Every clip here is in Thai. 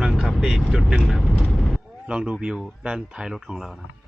ำลังขับไปอีกจุดหนึ่งนะครับ ลองดูวิวด้านท้ายรถของเรานะครับ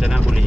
จังหวัดกาญจนบุรี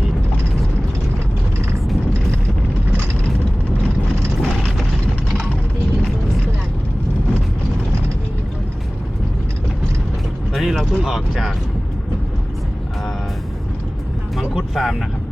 ตอนนี้เราเพิ่งออกจากมังคุดฟาร์มนะครับ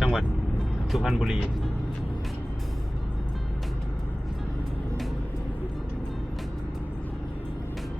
จังหวัดสุพรรณบุรี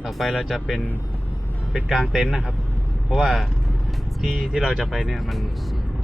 ต่อไปเราจะเป็นเป็นกลางเต็นท์นะครับ เพราะว่า ที่ที่เราจะไปเนี่ยมัน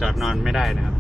จอดนอนไม่ได้นะครับ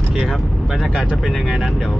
โอเคครับ บรรยากาศจะเป็นยังไงนั้นเดี๋ยว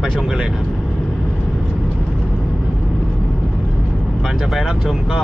ไปชมกันเลยครับ ก่อนจะไปรับชมก็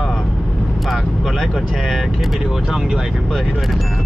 ฝากกดไลค์กดแชร์คลิปวิดีโอช่อง UI Camper ให้ด้วยนะครับ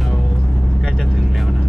เราใกล้จะถึงแล้วนะ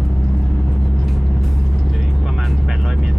เหลืออีกประมาณ 800 เมตร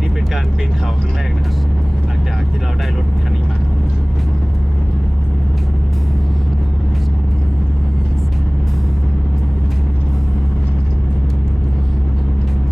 นี่เป็นการปีนเขาครั้งแรกนะครับ หลังจากที่เราได้รถคันนี้มา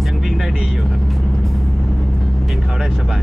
ยังวิ่งได้ดีอยู่ครับปีนเขาได้สบาย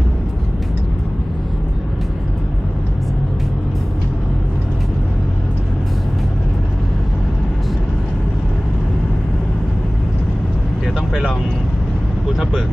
เดี๋ยวต้องไปลองภูทับเบิก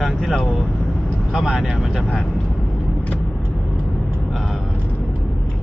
ทางที่เราเข้ามาเนี่ยมันจะผ่านเอ่อ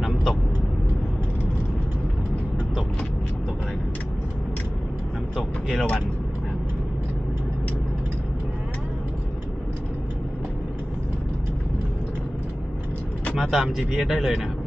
น้ำตก น้ำตก น้ำตกอะไรกันน้ำตกเอราวัณนะครับมาตาม GPS ได้เลยนะครับ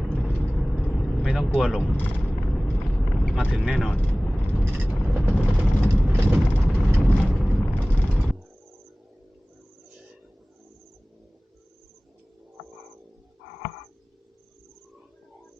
ไม่ต้องกลัวหลง มาถึงแน่นอน ต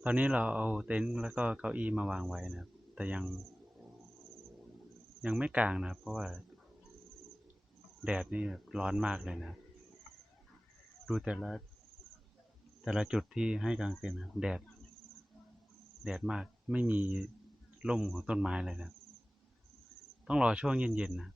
อนนี้เราเอาเต็นท์แล้วก็เก้าอี้มาวางไว้นะครับ แต่ยัง ยังไม่กลางนะครับ เพราะว่าแดดนี่ร้อนมากเลยนะ ดูแต่ละ แต่ละจุดที่ให้กลางเต็นท์แดด แดดมากไม่มีร่มของต้นไม้เลยนะต้องรอช่วงเย็นๆนะ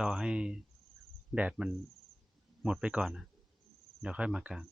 รอให้แดดมันหมดไปก่อนนะเดี๋ยวค่อยมากาง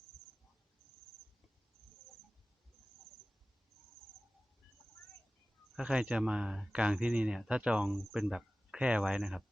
ถ้าใครจะมากางที่นี่เนี่ย ถ้าจองเป็นแบบแคร่ไว้นะครับ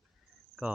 ก็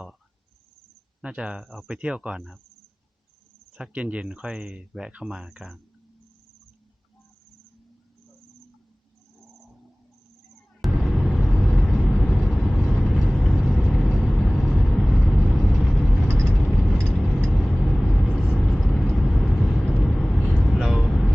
น่าจะเอาไปเที่ยวก่อนครับ สักเย็นๆค่อยแวะเข้ามากลาง เรา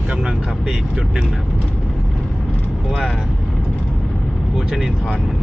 กำลังขับไปอีกจุดหนึ่งนะครับ เพราะว่าภูชนินทรมัน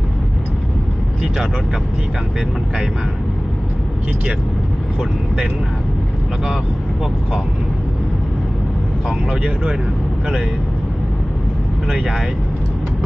ที่จอดรถกับที่กลางเต็นท์มันไกลมาก ขี้เกียจขนเต็นท์นะครับ แล้วก็พวกของข อะด้วยนะก็เลย ก็เลยย้าย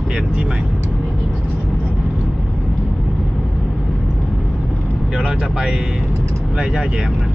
เปลี่ยนที่ใหม่ เดี๋ยวเราจะไปไล่ย่าแย้มนะ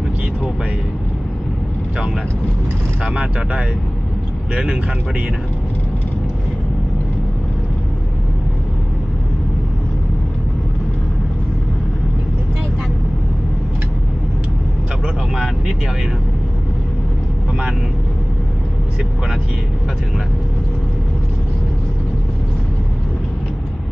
เมื่อกี้โทรไปจองแล้ว สามารถจอดได้เหลือหนึ่งคันพอดีนะครับ อยู่ใกล้ๆกัน ขับ รถออกมานิดเดียวเองนะครับประมาณสิบกว่านาทีก็ถึงแล้ว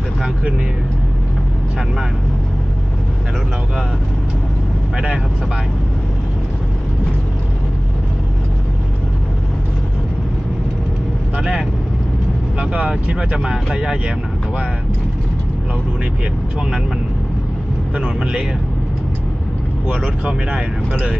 แต่ทางขึ้นนี่ชันมากนะแต่รถเราก็ไปได้ครับสบาย ตอนแรกเราก็คิดว่าจะมาไล่ย่าแย้มนะครับแต่ว่าเราดูในเพจช่วงนั้นมันถนนมันเละ ลัวรถเข้าไม่ได้นะก็เลย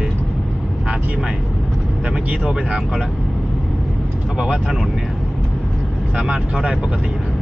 หาที่ใหม่ แต่เมื่อกี้โทรไปถามเขาแล้วเขาบอกว่าถนนเนี่ย สามารถเข้าได้ปกตินะ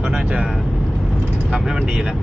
ก็น่าจะทำให้มันดีแล้ว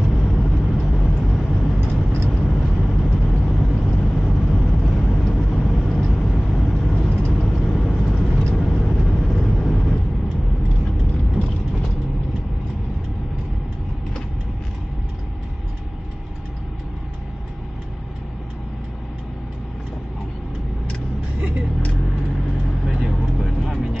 ก็เดี๋ยวเปิดว่าไม่ไง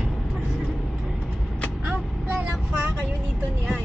เอ้าไล่ลักฟ้ากับยูนีตัวนี้ไอ้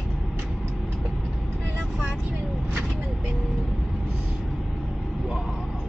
ไล่ลักฟ้าที่มันที่มันเป็น ว้าว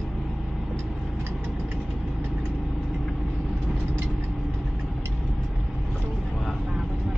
ตรงไหนฟ้าบ้างไหม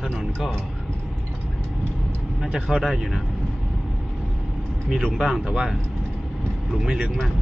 ถนน ก็ น่าจะเข้าได้อยู่นะ มีหลุมบ้างแต่ว่า หลุมไม่ลึกมาก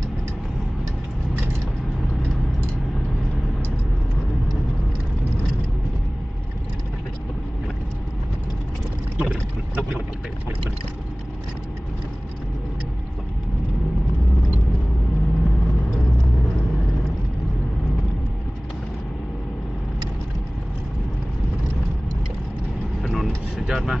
ถนนสุดยอดมาก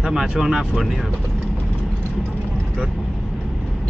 ถ้ามาช่วงหน้าฝนนี่แบบรถ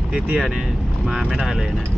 เตี้ยๆนี่มาไม่ได้เลยนะ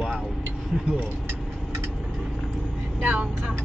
ว้าว ดาวอังคาร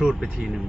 ครูดไปทีหนึ่ง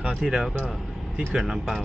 คราวที่แล้วก็ที่เขื่อนลำเปา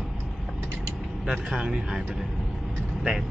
ด้านข้างนี่หายไปเลย แตก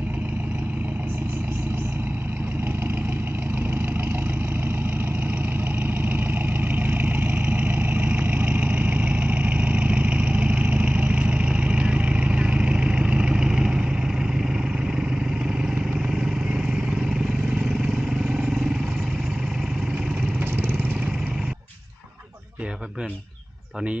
ตอนนี้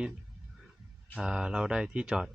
อ่าเราได้ที่จอด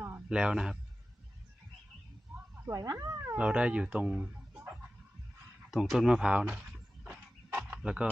นอน แล้วนะครับ สวยมากเราได้อยู่ตรง ตรงต้นมะพร้าวนะ แล้วก็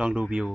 ลองดูวิว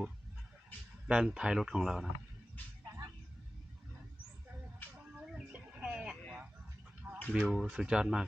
ด้านท้ายรถของเรานะครับแค่อะวิวสุดยอดมาก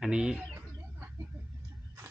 อันนี้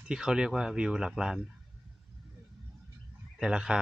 ที่เขาเรียกว่าวิวหลักล้าน แต่ราคา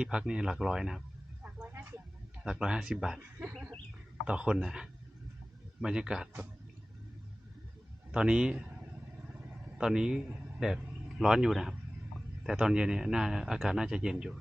ที่พักนี่หลักร้อยนะครับสามร้อยห้าสิบหลักร้อยห้าสิบบาท ต่อคนนะ บรรยากาศแบบตอนนี้ ตอนนี้แดดร้อนอยู่นะครับ แต่ตอนเย็นเนี่ยน่าอากาศน่าจะเย็นอยู่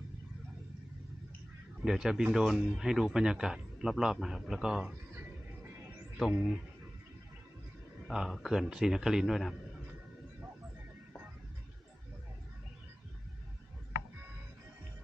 เดี๋ยวจะบินโดรนให้ดูบรรยากาศรอบๆนะครับ แล้วก็ตรงเอ่อเขื่อนศรีนครินทร์ด้วยนะครับ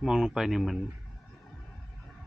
มองลงไปเนี่ยเหมือน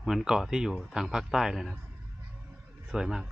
เหมือนเกาะที่อยู่ทางภาคใต้เลยนะ สวยมาก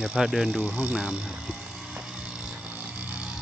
เดี๋ยวพาเดินดูห้องน้ำครับ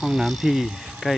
ห้องน้ำที่ใกล้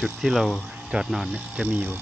จุดที่เราจอดนอนเนี่ยจะมีอยู่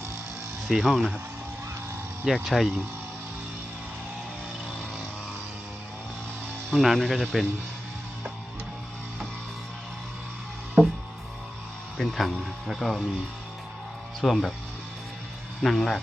สี่ห้องนะครับ แยกชายหญิง ห้องน้ำนี่ก็จะเป็น เป็นถังนะแล้วก็มีส้วมแบบนั่งลาด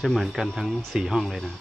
จะเหมือนกันทั้งสี่ห้องเลยนะ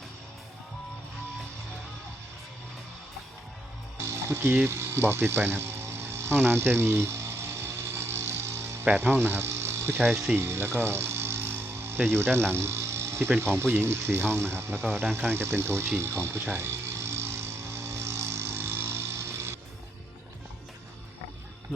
เมื่อกี้บอกผิดไปนะครับ ห้องน้ำจะมีแปดห้องนะครับ ผู้ชายสี่แล้วก็จะอยู่ด้านหลังที่เป็นของผู้หญิงอีกสี่ห้องนะครับ แล้วก็ด้านข้างจะเป็นโถฉี่ของผู้ชาย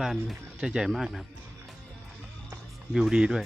ลานจะใหญ่มากนะครับ วิวดีด้วย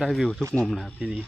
ได้วิวทุกมุมนะครับที่นี้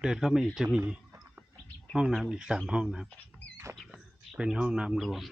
เดินเข้ามาอีกจะมีห้องน้ำอีกสามห้องนะครับ เป็นห้องน้ำรวม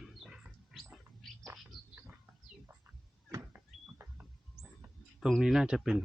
ตรงนี้น่าจะเป็น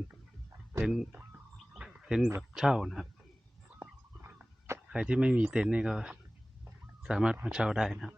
เต็นท์เต็นท์แบบเช่านะครับ ใครที่ไม่มีเต็นท์นี่ก็ามารถมาเช่าได้นะครับ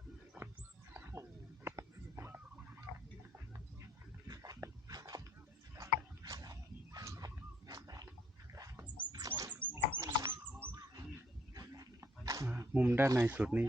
มุมด้านในสุดนี้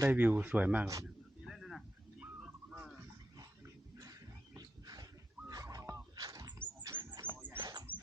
ได้วิวสวยมากเลยนะ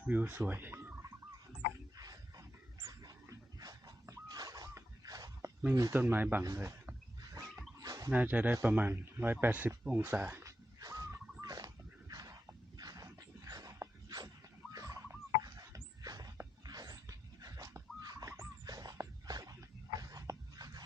วิวสวย ไม่มีต้นไม้บังเลย น่าจะได้ประมาณ 180 องศา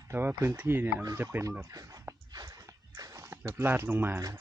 แต่ว่าพื้นที่เนี่ยมันจะเป็นแบบ แบบลาดลงมานะ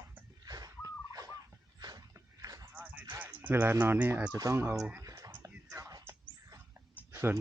เวลานอนนี่อาจจะต้องเอา ส่วน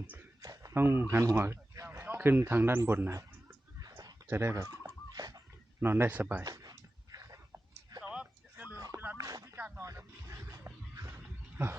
ต้องหันหัว ขึ้นทางด้านบนนะครับ จะได้แบบนอนได้สบายแต่ว่าอย่าลืมเวลาที่ที่กลางนอนนะ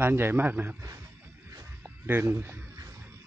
ร้านใหญ่มากนะครับ เดิน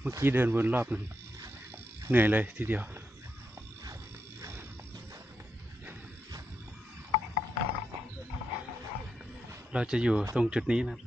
เมื่อกี้เดินวนรอบหนึ่งเหนื่อยเลยทีเดียว เราจะอยู่ตรงจุดนี้นะครับ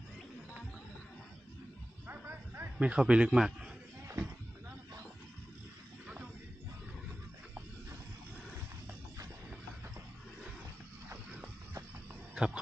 ไม่เข้าไปลึกมาก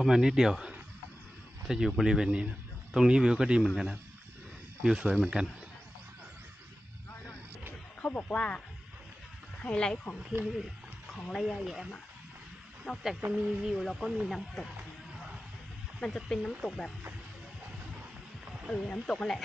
เข้ามานิดเดียว จะอยู่บริเวณนี้นะตรงนี้วิวก็ดีเหมือนกันนะครับวิวสวยเหมือนกัน เขาบอกว่าไฮไลท์ของที่นี่ของระยะแยมอะนอกจากจะมีวิวแล้วก็มีน้ำตก มันจะเป็นน้ำตกแบบ เออ น้ำตกนั่นแหละ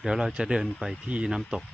เดี๋ยวเราจะเดินไปที่น้ำตกไฮไลท์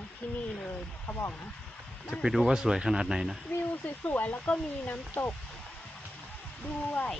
ของที่นี่เลยเขาบอกนะจะไปดูว่าสวยขนาดไหนนะ วิวสวยๆ แล้วก็มีน้ำตกด้วย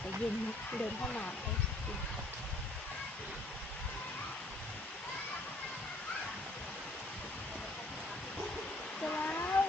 แต่เย็นนะเดินเข้ามาเอ้ยจะแล้ว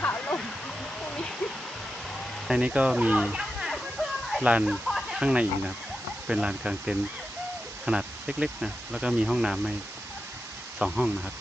ขาวลงตรงนี้ในนี้ก็มี ลานข้างในอีกนะครับ เป็นลานกลางเต็นท์ขนาดเล็กๆนะ แล้วก็มีห้องน้ำให้สองห้องนะครับ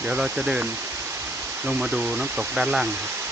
เดี๋ยวเราจะเดินลงมาดูน้ำตกด้านล่างครับ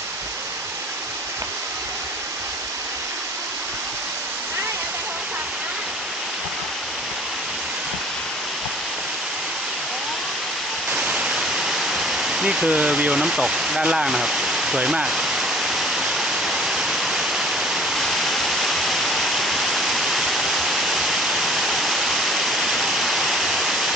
นี่คือวิวน้ำตกด้านล่างนะครับ สวยมาก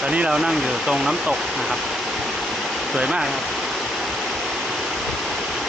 ตอนนี้เรานั่งอยู่ตรงน้ำตกนะครับ สวยมากครับ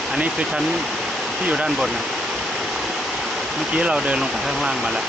อันนี้คือชั้น ที่อยู่ด้านบนนะเมื่อกี้เราเดินลงไปข้างล่างมาแล้ว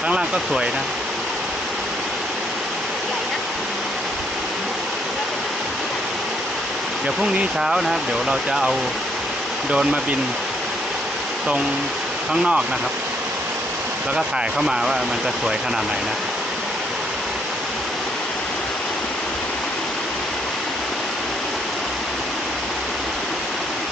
ข้างล่างก็สวยนะใหญ่นะเดี๋ยวพรุ่งนี้เช้านะครับ เดี๋ยวเราจะเอาโดรนมาบินตรงข้างนอกนะครับ แล้วก็ถ่ายเข้ามาว่ามันจะสวยขนาดไหนนะ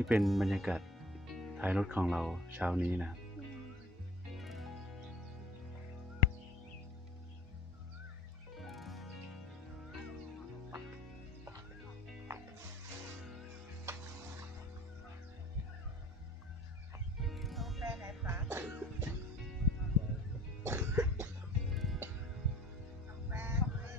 นี่เป็นบรรยากาศท้ายรถของเราเช้านี้นะครับ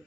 มื้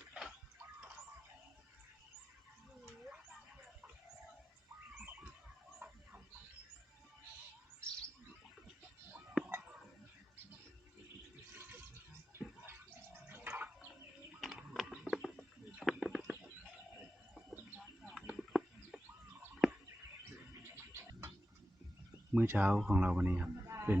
อเช้าของเราวันนี้ครับ เป็น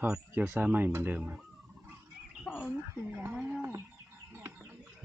ทอดเกี๊ยวซ่าไหมเหมือนเดิมครับ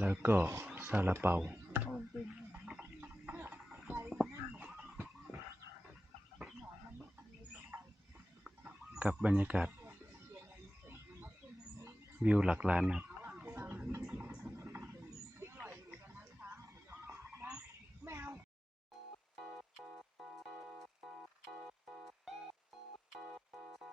แล้วก็ซาลาเปา กับบรรยากาศวิวหลักล้านนะครับ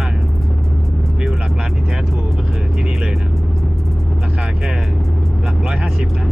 มากวิวหลักล้านที่แท้ทูก็คือที่นี่เลยนะ ราคาแค่หลักร้อยห้าสิบนะ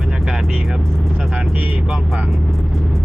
บรรยากาศดีครับ สถานที่กว้างขวาง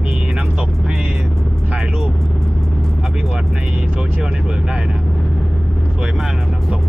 มีน้ำตกให้ถ่ายรูปอาไปอวดในโซเชียลเน็ตเวิร์กได้นะ สวยมากนะน้ำตก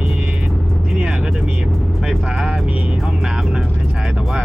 มีที่เนี่ยก็จะมี ไฟฟ้ามีห้องน้ำนะครับให้ใช้แต่ว่า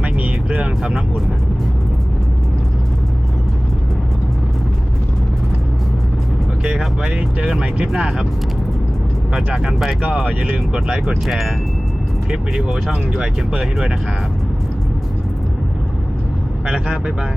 ไม่มีเครื่องทำน้ำอุ่นนะโอเคครับไว้เจอกันใหม่คลิปหน้าครับก่อนจากกันไปก็อย่าลืมกดไลค์กดแชร์คลิปวิดีโอช่อง UI Camper ให้ด้วยนะครับ ไปแล้วครับบ๊ายบาย